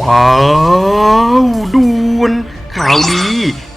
ว้าวด่วนข่าวดี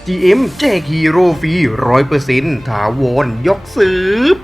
GM แจกฮีโร่ฟรีร้อยเปอร์เซ็นต์ถาวรยกสืบ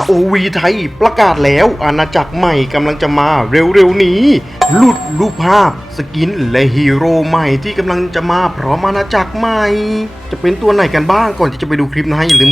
ROV ไทยประกาศแล้วอาณาจักรใหม่กำลังจะมาเร็วๆนี้ หลุดรูปภาพ สกินและฮีโร่ใหม่ที่กำลังจะมาพร้อมอาณาจักรใหม่ จะเป็นตัวไหนกันบ้างก่อนที่จะไปดูคลิปนะฮะอย่าลืม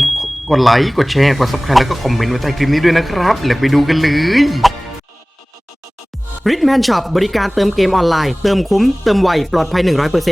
กดไลค์ กดแชร์ กด subscribe แล้วก็คอมเมนต์ไว้ใต้คลิปนี้ด้วยนะครับ แล้วไปดูกันเลย r i c h m a n Shop บริการเติมเกมออนไลน์ เติมคุ้ม เติมไว ปลอดภัย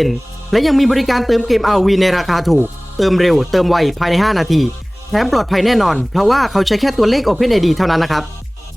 100%และยังมีบริการเติมเกม RV ในราคาถูก เติมเร็ว เติมไว ภายใน 5 นาที แถมปลอดภัยแน่นอน เพราะว่าเขาใช้แค่ตัวเลข OpenID เท่านั้นนะครับ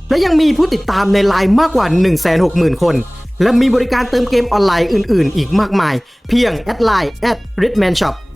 และยังมีผู้ติดตามในไลน์มากกว่า 160,000 คน และมีบริการเติมเกมออนไลน์อื่น ๆ อีกมากมาย เพียงแอดไลน์ at r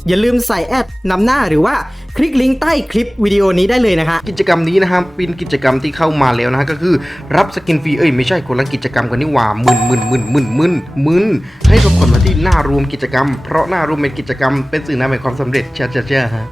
อย่าลืมใส่แอดนำหน้าหรือว่าคลิกลิงก์ใต้คลิปวิดีโอนี้ได้เลยนะคะกิจกรรมนี้นะครับเป็นกิจกรรมที่เข้ามาแล้วนะฮะก็คือรับสกินฟรีเอ้ยไม่ใช่คนละกิจกรรมกันนี่หว่าหมึนหมึนหมึนหมึนหมึนหมึนให้ทุกคนมาที่หน้ารวมกิจกรรม เพราะหน้ารวมเป็นกิจกรรมเป็นสื่อนำแห่งความสำเร็จเช่าเช่าเช่าฮะ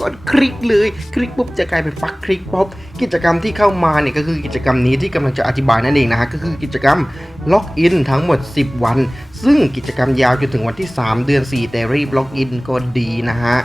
กดคลิกเลยคลิกปุ๊บจะกลายเป็นปักคลิกป๊อปกิจกรรมที่เข้ามาเนี่ยก็คือกิจกรรมนี้ที่กำลังจะอธิบายนั่นเองนะฮะก็คือกิจกรรมล็อกอินทั้งหมด 10 วัน ซึ่งกิจกรรมยาวจนถึงวันที่ 3 เดือน 4 แต่รีบล็อกอินก็ดีนะฮะ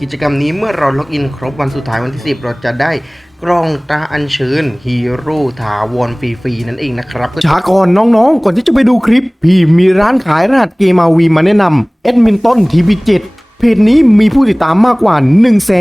กิจกรรมนี้เมื่อเราล็อกอินครบวันสุดท้ายวันที่ 10 เราจะได้กล้องตาอัญเชิญฮีโร่ถาวรฟรีๆนั่นเองนะครับช้าก่อนน้องๆ ก่อนที่จะไปดูคลิป พี่มีร้านขายรหัสเกมอาวีมาแนะนำแอดมินต้นทีวีเจ็ดเพจนี้มีผู้ติดตามมากกว่า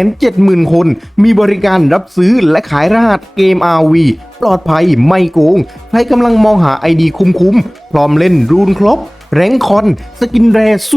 170,000 คน มีบริการรับซื้อและขายรหัสเกม RV ปลอดภัยไม่โกง ใครกำลังมองหาไอดีคุ้มๆ พร้อมเล่นรูนครบ แรงคอนสกินแรส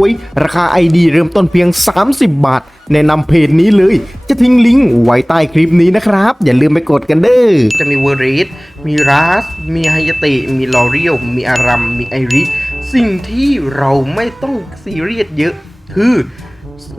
วยๆ ราคาไอดีเริ่มต้นเพียง 30 บาท แนะนำเพจนี้เลย จะทิ้งลิงก์ไว้ใต้คลิปนี้นะครับ อย่าลืมไปกดกันเด้อ จะมีเวอร์เรสมีรัส มีไฮยาเตะมีลอเรียลมีอารัม มีไอริ สิ่งที่เราไม่ต้องซีเรียสเยอะ คือ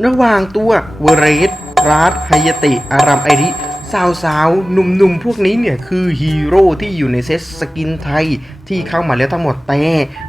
ระหว่างตัวเวอร์เรสรัสไฮยาเตะอารัมไอริสาวสาวๆหนุ่มๆ พวกนี้เนี่ย คือฮีโร่ที่อยู่ในเซตสกินไทยที่เข้ามาแล้วทั้งหมดแต่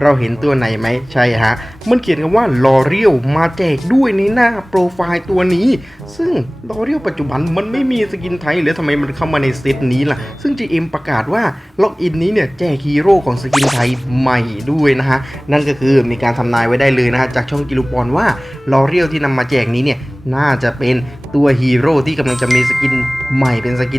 เราเห็นตัวไหนไหมใช่ฮะ มันเขียนกันว่าลอเรียลมาแจกด้วยในหน้าโปรไฟล์ตัวนี้ ซึ่งลอเรียลปัจจุบันมันไม่มีสกินไทยหรือทำไมมันเข้ามาในเซตนี้ล่ะ ซึ่ง GM ประกาศว่าล็อกอินนี้เนี่ยแจกฮีโร่ของสกินไทยใหม่ด้วยนะฮะ นั่นก็คือมีการทำนายไว้ได้เลยนะฮะจากช่องกิลูปอนว่าลอเรียลที่นำมาแจกนี้เนี่ยน่าจะเป็นตัวฮีโร่ที่กำลังจะมีสกินใหม่เป็นสกิ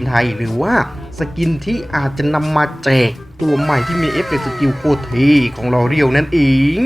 นไทยหรือว่า สกินที่อาจจะนำมาแจกตัวใหม่ที่มีเอฟเฟกต์สกิลโคตรเทของลอเรียลนั่นเอง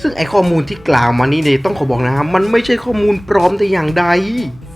ซึ่งไอข้อมูลที่กล่าวมานี้เนี่ยต้องขอบอกนะครับมันไม่ใช่ข้อมูลปลอมแต่อย่างใด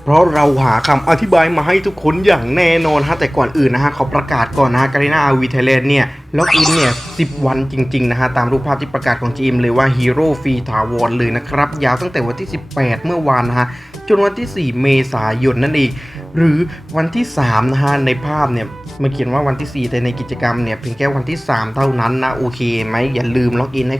เพราะเราหาคำอธิบายมาให้ทุกคนอย่างแน่นอนฮะแต่ก่อนอื่นนะฮะขอประกาศก่อนนะฮะการีนาอาวีไทยแลนด์เนี่ยล็อกอินเนี่ย10วันจริง ๆ นะฮะ ตามรูปภาพที่ประกาศของจีมเลยว่าฮีโร่ฟรีถาวรเลยนะครับ ยาวตั้งแต่วันที่ 18 เมื่อวานนะฮะ จนวันที่ 4 เมษายนนั่นเอง หรือวันที่3นะฮะในภาพเนี่ยมันเขียนว่าวันที่ 4 แต่ในกิจกรรมเนี่ยเพียงแค่วันที่ 3 เท่านั้นนะโอเคไหมอย่าลืมล็อกอินให้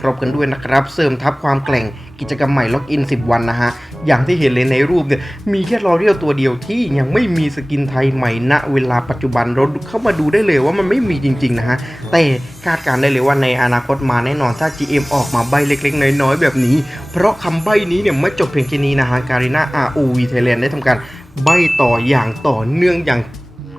ครบกันด้วยนะครับ เสริมทับความแกร่งกิจกรรมใหม่ล็อกอิน 10 วันนะฮะ อย่างที่เห็นเลยในรูปเนี่ยมีแค่ลอเรียลตัวเดียวที่ยังไม่มีสกินไทยใหม่ณเวลาปัจจุบันเราเข้ามาดูได้เลยว่ามันไม่มีจริงๆนะฮะแต่คาดการได้เลยว่าในอนาคตมาแน่นอนถ้า GM ออกมาใบเล็กๆ น้อยๆ แบบนี้ เพราะคำใบนี้เนี่ยไม่จบเพียงแค่นี้นะฮะการีนา ROV Thailand ได้ทำการใบต่ออย่างต่อเนื่องอย่าง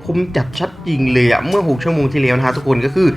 คมจัดชัดจริงเลยอะเมื่อ 6 ชั่วโมงที่แล้วนะฮะทุกคนก็คือ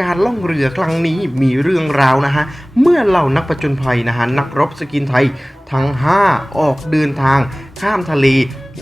การล่องเรือครั้งนี้มีเรื่องราวนะฮะ เมื่อเหล่านักประจนภัยนะฮะ นักรบสกินไทยทั้ง 5 ออกเดินทางข้ามทะเล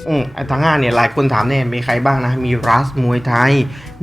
อืมไอ้ทั้งห้าเนี่ยหลายคนถามแน่มีใครบ้างนะ มีรัสมวยไทย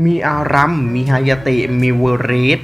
มีอารัม มีฮายาเตะมีเวร์เรส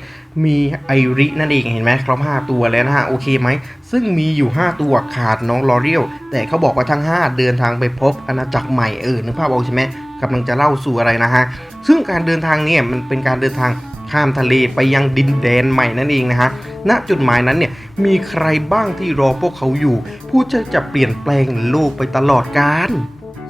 มีไอรินั่นเองเห็นไหมครบ5ตัวแล้วนะฮะ โอเคไหม ซึ่งมีอยู่ 5 ตัวขาดน้องลอเรียลแต่เขาบอกว่าทั้ง 5 เดินทางไปพบอาณาจักรใหม่เออนึกภาพออกใช่ไหมกำลังจะเล่าสู่อะไรนะฮะ ซึ่งการเดินทางเนี่ยมันเป็นการเดินทาง ข้ามทะเลไปยังดินแดนใหม่นั่นเองนะฮะณจุดหมายนั้นเนี่ยมีใครบ้างที่รอพวกเขาอยู่ ผู้จะจะเปลี่ยนแปลงโลกไปตลอดกาล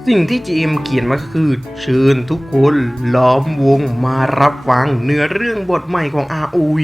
สิ่งที่ GM เขียนมาคือ เชิญทุกคนล้อมวงมารับฟังเนื้อเรื่องบทใหม่ของ ROV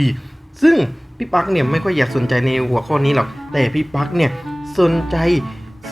ซึ่งพี่ปักเนี่ยไม่ค่อยอยากสนใจในหัวข้อนี้หรอก แต่พี่ปักเนี่ยสนใจ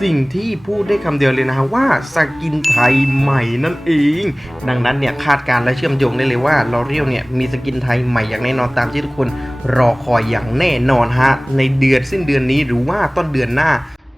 สิ่งที่พูดได้คำเดียวเลยนะฮะว่าสกินไทยใหม่นั่นเอง ดังนั้นเนี่ยคาดการณ์และเชื่อมโยงได้เลยว่าลอเรียลเนี่ยมีสกินไทยใหม่อย่างแน่นอนตามที่ทุกคนรอคอยอย่างแน่นอนฮะในเดือนสิ้นเดือนนี้หรือว่าต้นเดือนหน้า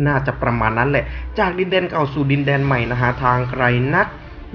น่าจะประมาณนั้นแหละ จากดินแดนเก่าสู่ดินแดนใหม่นะฮะทางไกลนัก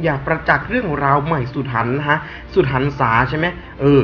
อยากประจักษ์เรื่องราวใหม่สุดหันนะฮะสุดหันษาใช่ไหมเออ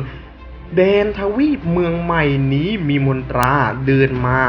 แดนทวีปเมืองใหม่นี้มีมนตราเดินมา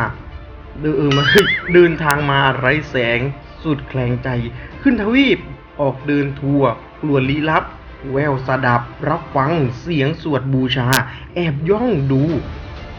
เดินเออมาเดินทางมาไร้แสง สุดแคลงใจ ขึ้นทวีปออกเดินทัวร์กลัวลี้ลับ แววสดับรับฟังเสียงสวดบูชา แอบย่องดู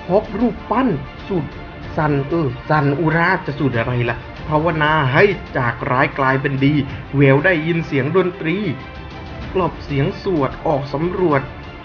พบรูปปั้นสุดสันเออสันอุราจะสุดอะไรล่ะภาวนาให้จากร้ายกลายเป็นดีแววได้ยินเสียงดนตรี กลบเสียงสวดออกสำรวจ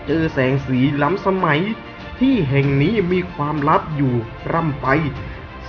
เจอแสงสีล้ำสมัย ที่แห่งนี้มีความลับอยู่ร่ำไป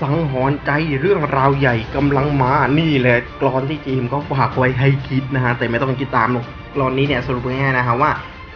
สังหรณ์ใจเรื่องราวใหญ่กำลังมานี่แหละกรอนที่จีมเขาฝากไว้ให้คิดนะฮะแต่ไม่ต้องคิดตามหรอกกรอนนี้เนี่ยสรุปง่ายๆนะฮะว่า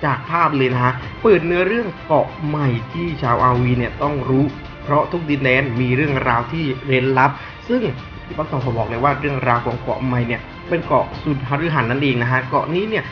จากภาพเลยนะฮะเปิดเนื้อเรื่องเกาะใหม่ที่ชาวอาวีเนี่ยต้องรู้เพราะทุกดินแดนมีเรื่องราวที่เร้นลับ ซึ่งพี่ปักทองขอบอกเลยว่าเรื่องราวของเกาะใหม่เนี่ยเป็นเกาะสุดฮฤหันนั่นเองนะฮะเกาะนี้เนี่ย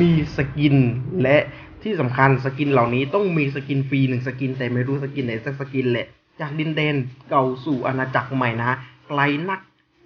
มีสกินและที่สำคัญสกินเหล่านี้ต้องมีสกินฟรีหนึ่งสกินแต่ไม่รู้สกินไหนสักสกินแหละ จากดินแดนเก่าสู่อาณาจักรใหม่นะฮะไกลนัก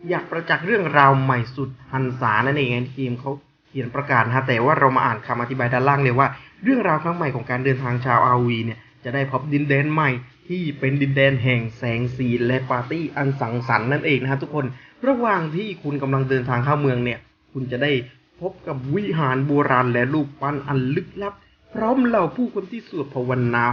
อยากประจักษ์เรื่องราวใหม่สุดหันษานั่นเองที่ทีมเขาเขียนประกาศนะฮะแต่ว่าเรามาอ่านคำอธิบายด้านล่างเลยว่า เรื่องราวครั้งใหม่ของการเดินทางชาวอาวีเนี่ยจะได้พบดินแดนใหม่ที่เป็นดินแดนแห่งแสงสีและปาร์ตี้อันสังสรรค์นั่นเองนะฮะทุกคนระหว่างที่คุณกำลังเดินทางเข้าเมืองเนี่ย คุณจะได้พบกับวิหารโบราณและรูปปั้นอันลึกลับ พร้อมเหล่าผู้คนที่สวดภาวนา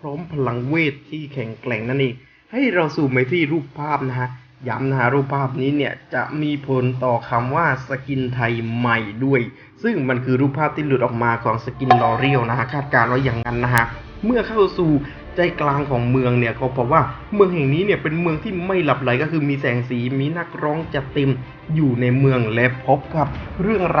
ร้อมพลังเวทที่แข็งแกร่งนั่นเองให้เราสู่ไปที่รูปภาพนะฮะย้ำนะฮะรูปภาพนี้เนี่ยจะมีผลต่อคำว่าสกินไทยใหม่ด้วย ซึ่งมันคือรูปภาพที่หลุดออกมาของสกินลอเรียลนะฮะคาดการณ์ไว้อย่างนั้นนะฮะเมื่อเข้าสู่ ใจกลางของเมืองเนี่ยก็เพราะว่าเมืองแห่งนี้เนี่ยเป็นเมืองที่ไม่หลับไหลก็คือมีแสงสีมีนักร้องจัดเต็มอยู่ในเมืองและพบกับเรื่องร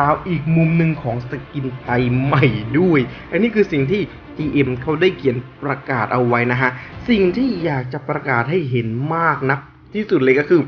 าวอีกมุมหนึ่งของสกินไทยใหม่ด้วย อันนี้คือสิ่งที่ GM เขาได้เขียนประกาศเอาไว้นะฮะ สิ่งที่อยากจะประกาศให้เห็นมากนะที่สุดเลยก็คือ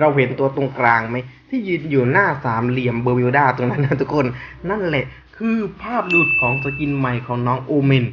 เราเห็นตัวตรงกลางไหม ที่ยืนอยู่หน้าสามเหลี่ยมเบอร์วิลดาตรงนั้นนะทุกคน นั่นแหละคือภาพหลุดของสกินใหม่ของน้องโอเมน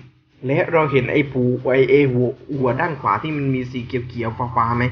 และเราเห็นไอ้ผูไอเอหัวหัวด้านขวาที่มันมีสีเขียวๆฟ้าๆไหม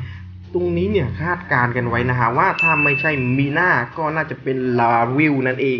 ตรงนี้เนี่ยคาดการกันไว้นะฮะว่าถ้าไม่ใช่มีหน้าก็น่าจะเป็นลาวิลนั่นเอง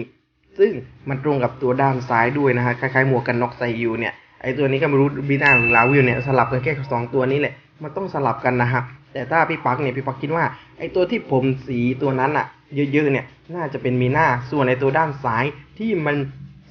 ซึ่งมันตรงกับตัวด้านซ้ายด้วยนะฮะคล้ายๆหมวกกันน็อกใส่อยู่เนี่ยไอตัวนี้ก็ไม่รู้บีน่าหรือลาวิลเนี่ยสลับกันแค่สองตัวนี้แหละมันต้องสลับกันนะฮะแต่ถ้าพี่ปักเนี่ยพี่ปักคิดว่าไอตัวที่ผมสีตัวนั้นอะเยอะๆเนี่ยน่าจะเป็นมีหน้าส่วนไอตัวด้านซ้ายที่มัน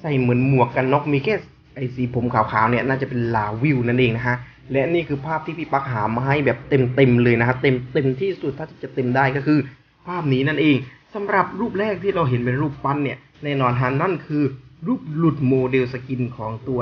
ใส่เหมือนหมวกกันน็อกมีแค่ ไอสีผมขาวๆเนี่ยน่าจะเป็นลาวิลนั่นเองนะฮะและนี่คือภาพที่พี่ปักหามาให้แบบเต็มๆเลยนะฮะเต็มเต็มที่สุดถ้าจะเต็มได้ก็คือ ภาพนี้นั่นเองสำหรับรูปแรกที่เราเห็นเป็นรูปปั้นเนี่ยแน่นอนฮะนั่นคือรูปหลุดโมเดลสกินของตัว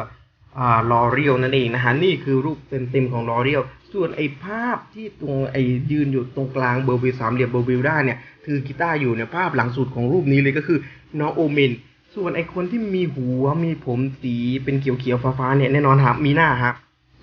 อ่าลอเรียลนั่นเองนะฮะนี่คือรูปเต็มๆของลอเรียลส่วนไอ้ภาพที่ตรงไอ้ยืนอยู่ตรงกลางเบอร์วิลสามเหลี่ยมเบอร์วิลได้เนี่ยถือกีตาร์อยู่เนี่ยภาพหลังสุดของรูปนี้เลยก็คือน้องโอเมน ส่วนไอคนที่มีหัวมีผมสีเป็นเขียวๆฟ้าๆเนี่ยแน่นอนฮะมีหน้าฮะ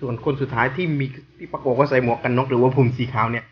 ส่วนคนสุดท้ายที่มีที่ประกอบว่าใส่หมวกกันน็อกหรือว่าผมสีขาวเนี่ย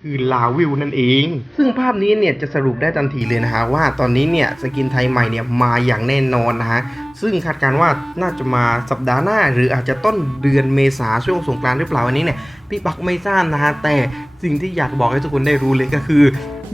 คือลาวิลนั่นเอง ซึ่งภาพนี้เนี่ยจะสรุปได้ทันทีเลยนะฮะว่าตอนนี้เนี่ยสกินไทยใหม่เนี่ยมาอย่างแน่นอนนะฮะ ซึ่งคาดการณ์ว่าน่าจะมาสัปดาห์หน้า หรืออาจจะต้นเดือนเมษาช่วงสงกรานต์หรือเปล่าอันนี้เนี่ยพี่ปักไม่ทราบนะฮะ แต่สิ่งที่อยากบอกให้ทุกคนได้รู้เลยก็คือ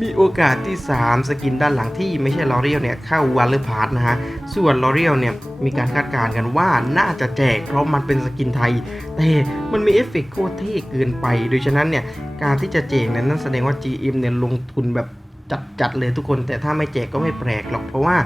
มีโอกาสที่ 3 สกินด้านหลังที่ไม่ใช่ลอเรียลเนี่ยเข้าวันเลอร์พาร์ทนะฮะ ส่วนลอเรียลเนี่ยมีการคาดการณ์กันว่าน่าจะแจกเพราะมันเป็นสกินไทย แต่มันมีเอฟเฟกต์โคตรเท่เกินไป โดยฉะนั้นเนี่ยการที่จะแจกนั้นนั่นแสดงว่า GM เนี่ยลงทุนแบบ จัดๆเลยทุกคน แต่ถ้าไม่แจกก็ไม่แปลกหรอกเพราะว่า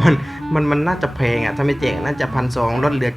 มันมันมันน่าจะแพงอะ่ะถ้าไม่แจกน่าจะพันสองลดเหลือ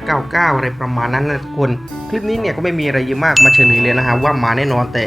799อะไรประมาณนั้นนะทุกคน คลิปนี้เนี่ยก็ไม่มีอะไรเยอะมากมาเฉลยเลยนะฮะว่ามาแน่นอนแต่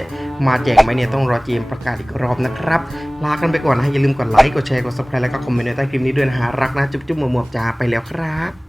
มาแจกไหมเนี่ยต้องรอ GM ประกาศอีกรอบนะครับ ลากันไปก่อนนะอย่าลืมกดไลค์กดแชร์กด subscribe แล้วก็คอมเมนต์ในใต้คลิปนี้ด้วยนะฮะรักนะจุ๊บๆหมวบๆจ้าไปแล้วครับ